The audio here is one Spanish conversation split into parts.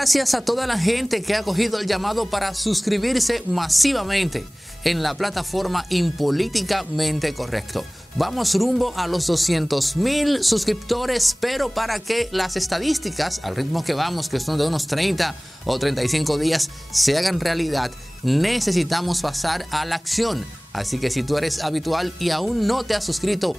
Gracias a toda la gente que ha cogido el llamado para suscribirse masivamente en la plataforma Impolíticamente Correcto. Vamos rumbo a los 200 mil suscriptores, pero para que las estadísticas, al ritmo que vamos, que son de unos 30 o 35 días, se hagan realidad, necesitamos pasar a la acción. Así que si tú eres habitual y aún no te has suscrito,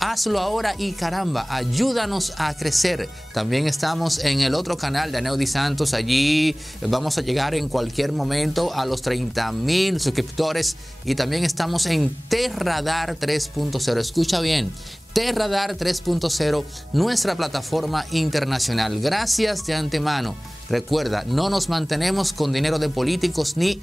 hazlo ahora y caramba, ayúdanos a crecer. También estamos en el otro canal de Aneudi Santos, allí vamos a llegar en cualquier momento a los 30 mil suscriptores y también estamos en Terradar 3.0. Escucha bien, Terradar 3.0, nuestra plataforma internacional. Gracias de antemano Recuerda, no nos mantenemos con dinero de políticos ni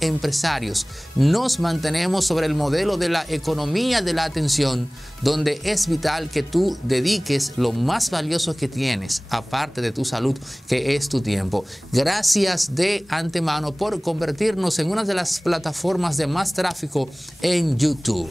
empresarios. Nos mantenemos sobre el modelo de la economía de la atención, donde es vital que tú dediques lo más valioso que tienes, aparte de tu salud, que es tu tiempo. Gracias de antemano por convertirnos en una de las plataformas de más tráfico en YouTube.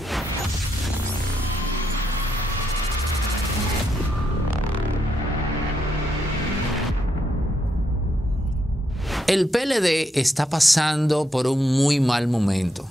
El PLD está pasando por un muy mal momento.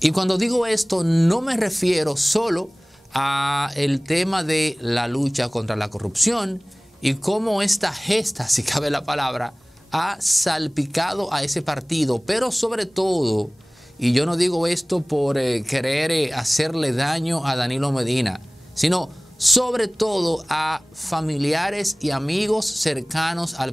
Y cuando digo esto, no me refiero solo a el tema de la lucha contra la corrupción y cómo esta gesta, si cabe la palabra, ha salpicado a ese partido, pero sobre todo, y yo no digo esto por eh, querer eh, hacerle daño a Danilo Medina, sino sobre todo a familiares y amigos cercanos al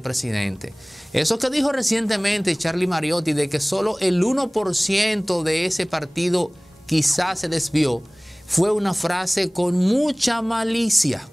presidente. Eso que dijo recientemente Charlie Mariotti de que solo el 1% de ese partido quizás se desvió, fue una frase con mucha malicia,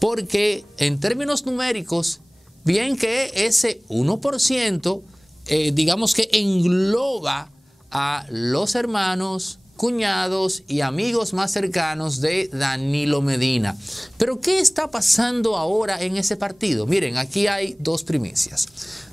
porque en términos numéricos, bien que ese 1%, eh, digamos que engloba a los hermanos, cuñados y amigos más cercanos de Danilo Medina. Pero ¿qué está pasando ahora en ese partido? Miren, aquí hay dos primicias.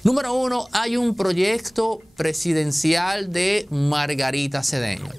Número uno, hay un proyecto presidencial de Margarita Cedeño.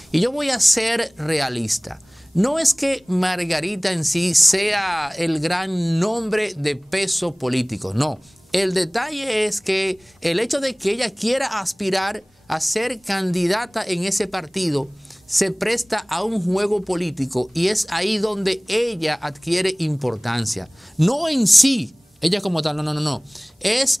Y yo voy a ser realista. No es que Margarita en sí sea el gran nombre de peso político, no. El detalle es que el hecho de que ella quiera aspirar a ser candidata en ese partido se presta a un juego político y es ahí donde ella adquiere importancia. No en sí, ella como tal, no, no, no, no. Es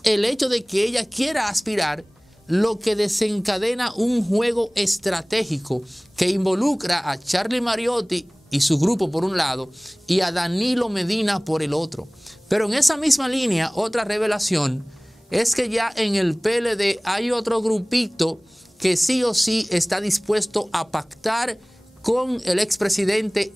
el hecho de que ella quiera aspirar lo que desencadena un juego estratégico que involucra a Charlie Mariotti y su grupo por un lado y a Danilo Medina por el otro. Pero en esa misma línea, otra revelación es que ya en el PLD hay otro grupito que sí o sí está dispuesto a pactar con el expresidente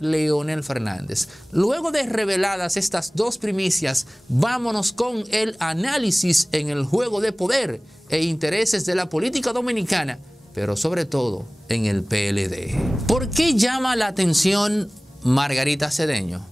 Leonel Fernández. Luego de reveladas estas dos primicias, vámonos con el análisis en el juego de poder e intereses de la política dominicana, pero sobre todo en el PLD. ¿Por qué llama la atención Margarita Cedeño?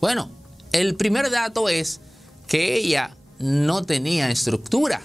Bueno, el primer dato es que ella no tenía estructura.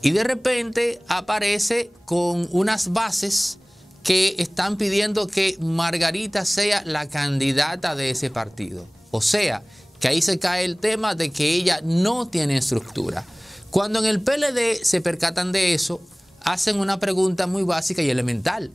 Y de repente aparece con unas bases que están pidiendo que Margarita sea la candidata de ese partido. O sea, que ahí se cae el tema de que ella no tiene estructura. Cuando en el PLD se percatan de eso, hacen una pregunta muy básica y elemental.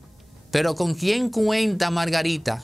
Pero ¿con quién cuenta Margarita?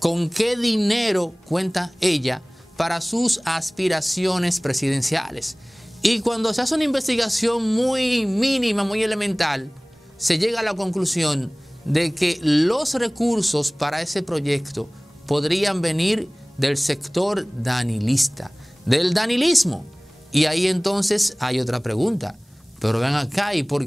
¿Con qué dinero cuenta ella para sus aspiraciones presidenciales? Y cuando se hace una investigación muy mínima, muy elemental, se llega a la conclusión de que los recursos para ese proyecto podrían venir del sector danilista, del danilismo. Y ahí entonces hay otra pregunta. Pero ven acá, ¿y por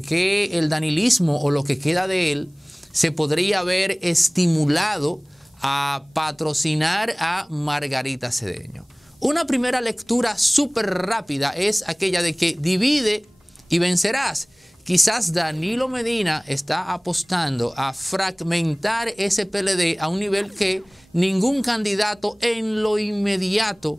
qué el danilismo o lo que queda de él se podría haber estimulado a patrocinar a Margarita Cedeño? Una primera lectura súper rápida es aquella de que divide y vencerás. Quizás Danilo Medina está apostando a fragmentar ese PLD a un nivel que ningún candidato en lo inmediato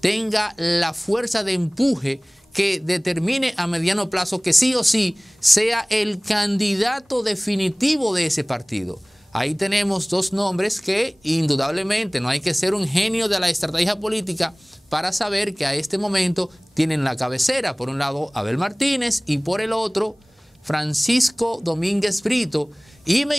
tenga la fuerza de empuje que determine a mediano plazo que sí o sí sea el candidato definitivo de ese partido. Ahí tenemos dos nombres que indudablemente no hay que ser un genio de la estrategia política para saber que a este momento tienen la cabecera. Por un lado, Abel Martínez y por el otro, Francisco Domínguez Brito. Y me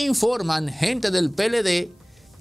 informan, gente del PLD,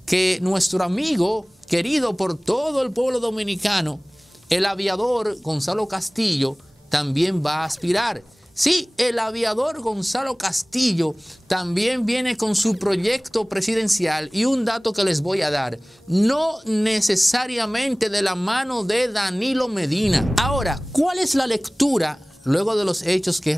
que nuestro amigo, querido por todo el pueblo dominicano, el aviador Gonzalo Castillo, también va a aspirar. Sí, el aviador Gonzalo Castillo también viene con su proyecto presidencial y un dato que les voy a dar, no necesariamente de la mano de Danilo Medina. Ahora, ¿cuál es la lectura luego de los hechos que he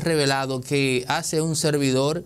revelado que hace un servidor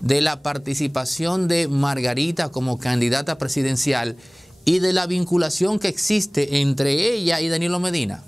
de la participación de Margarita como candidata presidencial y de la vinculación que existe entre ella y Danilo Medina?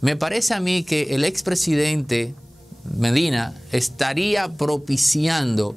Me parece a mí que el expresidente Medina estaría propiciando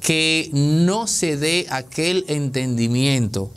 que no se dé aquel entendimiento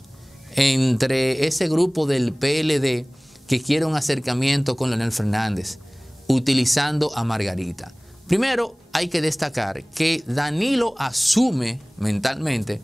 entre ese grupo del PLD que quiere un acercamiento con Leonel Fernández, utilizando a Margarita. Primero, hay que destacar que Danilo asume mentalmente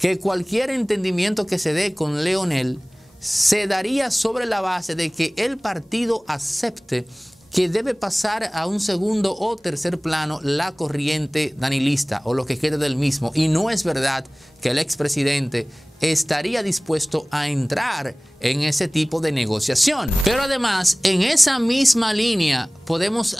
que cualquier entendimiento que se dé con Leonel se daría sobre la base de que el partido acepte que debe pasar a un segundo o tercer plano la corriente danilista o lo que quede del mismo. Y no es verdad que el expresidente estaría dispuesto a entrar en ese tipo de negociación. Pero además, en esa misma línea podemos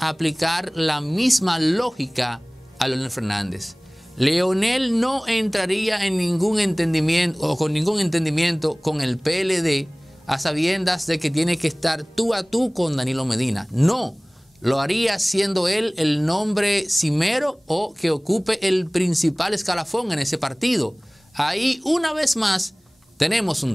aplicar la misma lógica a Leonel Fernández. Leonel no entraría en ningún entendimiento o con ningún entendimiento con el PLD a sabiendas de que tiene que estar tú a tú con Danilo Medina. No, lo haría siendo él el nombre cimero o que ocupe el principal escalafón en ese partido. Ahí, una vez más, tenemos un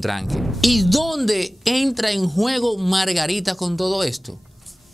tranque. ¿Y dónde entra en juego Margarita con todo esto?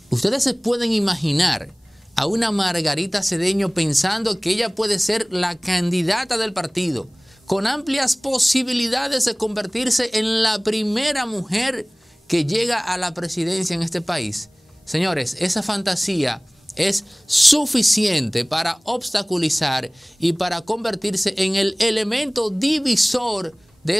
Ustedes se pueden imaginar a una Margarita Cedeño pensando que ella puede ser la candidata del partido con amplias posibilidades de convertirse en la primera mujer que llega a la presidencia en este país. Señores, esa fantasía es suficiente para obstaculizar y para convertirse en el elemento divisor de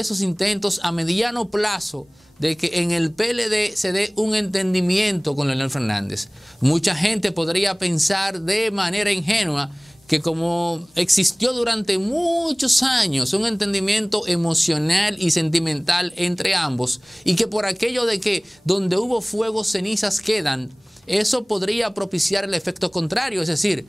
esos intentos a mediano plazo de que en el PLD se dé un entendimiento con Leonel Fernández. Mucha gente podría pensar de manera ingenua que como existió durante muchos años un entendimiento emocional y sentimental entre ambos y que por aquello de que donde hubo fuego cenizas quedan, eso podría propiciar el efecto contrario, es decir,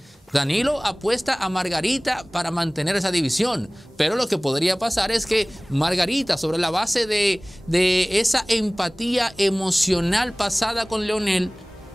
Danilo apuesta a Margarita para mantener esa división, pero lo que podría pasar es que Margarita, sobre la base de, de esa empatía emocional pasada con Leonel,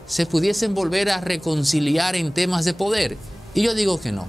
se pudiesen volver a reconciliar en temas de poder. Y yo digo que no,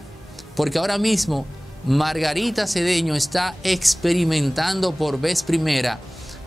porque ahora mismo Margarita Cedeño está experimentando por vez primera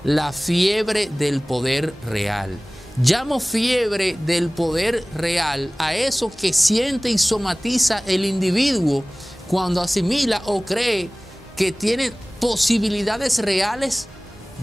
la fiebre del poder real. Llamo fiebre del poder real a eso que siente y somatiza el individuo cuando asimila o cree que tiene posibilidades reales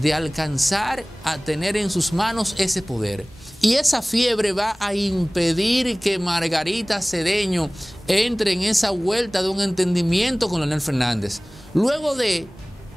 de alcanzar a tener en sus manos ese poder. Y esa fiebre va a impedir que Margarita Cedeño entre en esa vuelta de un entendimiento con Leonel Fernández. Luego de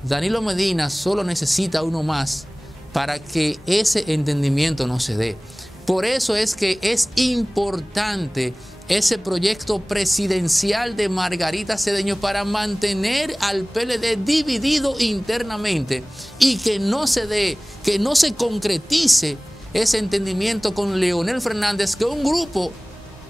Danilo Medina solo necesita uno más para que ese entendimiento no se dé. Por eso es que es importante ese proyecto presidencial de Margarita Cedeño para mantener al PLD dividido internamente y que no se dé, que no se concretice ese entendimiento con Leonel Fernández que un grupo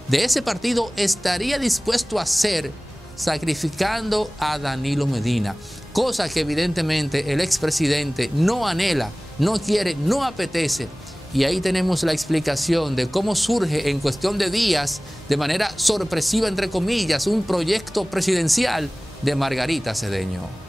de ese partido estaría dispuesto a hacer sacrificando a Danilo Medina, cosa que evidentemente el expresidente no anhela, no quiere, no apetece. Y ahí tenemos la explicación de cómo surge en cuestión de días, de manera sorpresiva, entre comillas, un proyecto presidencial de Margarita Cedeño.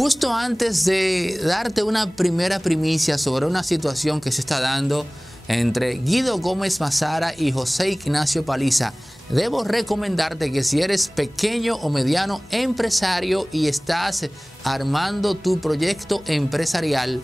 Justo antes de darte una primera primicia sobre una situación que se está dando entre Guido Gómez Mazara y José Ignacio Paliza, debo recomendarte que si eres pequeño o mediano empresario y estás armando tu proyecto empresarial,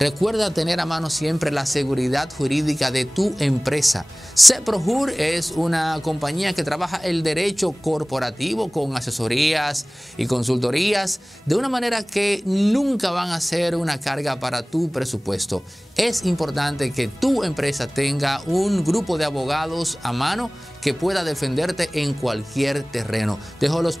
Recuerda tener a mano siempre la seguridad jurídica de tu empresa. CEPROJUR es una compañía que trabaja el derecho corporativo con asesorías y consultorías de una manera que nunca van a ser una carga para tu presupuesto. Es importante que tu empresa tenga un grupo de abogados a mano que pueda defenderte en cualquier terreno. Dejo los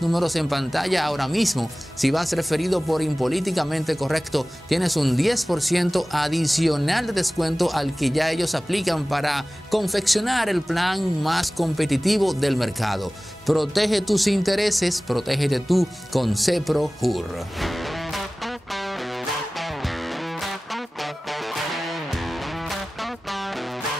números en pantalla ahora mismo. Si vas referido por impolíticamente correcto, tienes un 10% adicional de descuento al que ya ellos aplican para confeccionar el plan más competitivo del mercado. Protege tus intereses, protégete tú con Cepro Jur.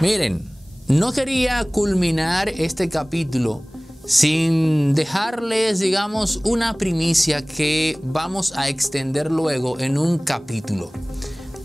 Miren, no quería culminar este capítulo sin dejarles, digamos, una primicia que vamos a extender luego en un capítulo.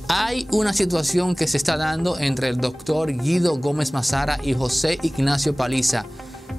Hay una situación que se está dando entre el doctor Guido Gómez Mazara y José Ignacio Paliza,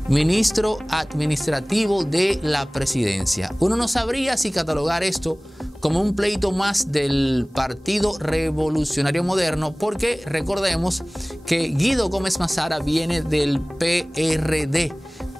ministro administrativo de la presidencia. Uno no sabría si catalogar esto como un pleito más del Partido Revolucionario Moderno, porque recordemos que Guido Gómez Mazara viene del PRD.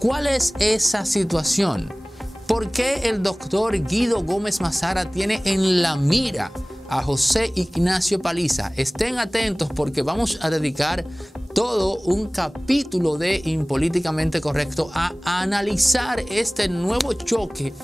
¿Cuál es esa situación? ¿Por qué el doctor Guido Gómez Mazara tiene en la mira a José Ignacio Paliza? Estén atentos porque vamos a dedicar todo un capítulo de Impolíticamente Correcto a analizar este nuevo choque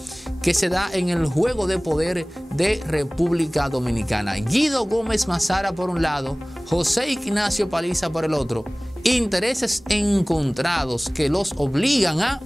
que se da en el juego de poder de República Dominicana. Guido Gómez Mazara por un lado, José Ignacio Paliza por el otro. Intereses encontrados que los obligan a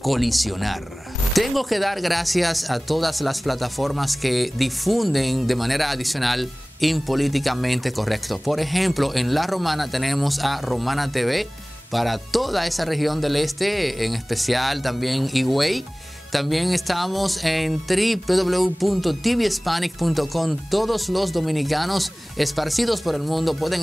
colisionar. Tengo que dar gracias a todas las plataformas que difunden de manera adicional impolíticamente correcto. Por ejemplo, en La Romana tenemos a Romana TV para toda esa región del este, en especial también Higüey también estamos en www.tvhispanic.com. Todos los dominicanos esparcidos por el mundo pueden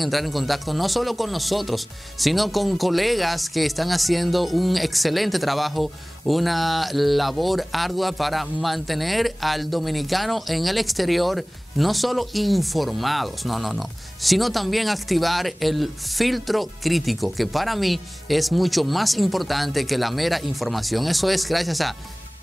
entrar en contacto no solo con nosotros, sino con colegas que están haciendo un excelente trabajo, una labor ardua para mantener al dominicano en el exterior no solo informados, no, no, no, sino también activar el filtro crítico, que para mí es mucho más importante que la mera información. Eso es gracias a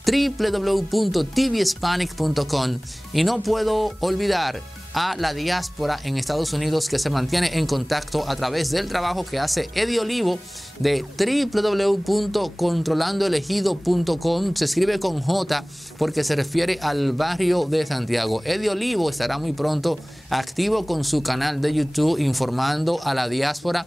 www.tvhispanic.com y no puedo olvidar a la diáspora en Estados Unidos que se mantiene en contacto a través del trabajo que hace Eddie Olivo de www.controlandoelegido.com. Se escribe con J porque se refiere al barrio de Santiago. Eddie Olivo estará muy pronto activo con su canal de YouTube informando a la diáspora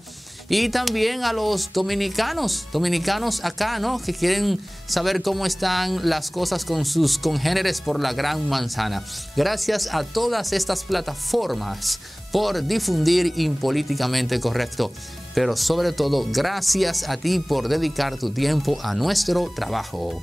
y también a los dominicanos, dominicanos acá, ¿no? Que quieren saber cómo están las cosas con sus congéneres por la gran manzana. Gracias a todas estas plataformas por difundir impolíticamente correcto. Pero sobre todo, gracias a ti por dedicar tu tiempo a nuestro trabajo.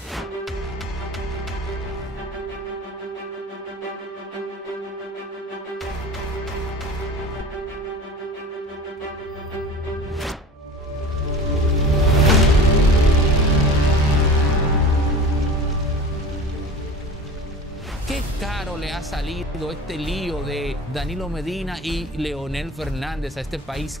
Este lío de Danilo Medina y Leonel Fernández a este país.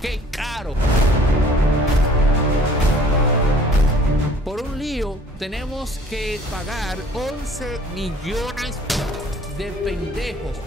¡Qué caro! Por un lío tenemos que pagar 11 millones de pendejos.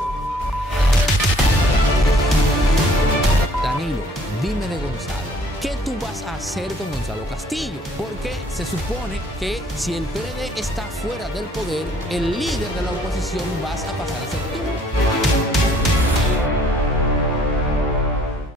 Danilo, dime de Gonzalo. ¿Qué tú vas a hacer con Gonzalo Castillo? Porque se supone que si el PLD está fuera del poder, el líder de la oposición vas a pasar a ser tú.